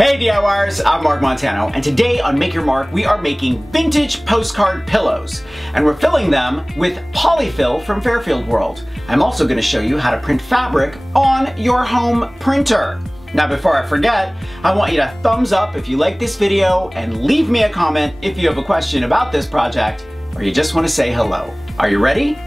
Hey DIYers, I'm Mark Montano, and today on Make Your Mark we are making vintage postcard pillows, and we're filling them with Poly-Fil from Fairfield World. I'm also going to show you how to print fabric on your home printer. Now before I forget, I want you to thumbs up if you like this video and leave me a comment if you have a question about this project or you just want to say hello. Are you ready?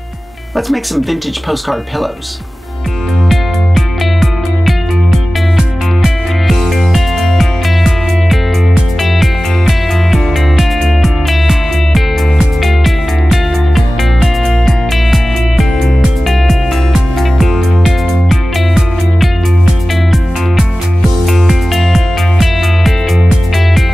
Let's make some vintage postcard pillows.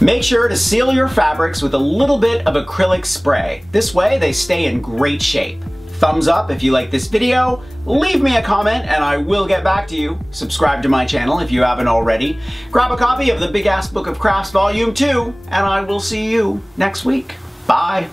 Make sure to seal your fabrics with a little bit of acrylic spray. This way they stay in great shape. Thumbs up if you like this video, leave me a comment and I will get back to you. Subscribe to my channel if you haven't already. Grab a copy of the Big Ass Book of Crafts Volume 2 and I will see you next week. Bye.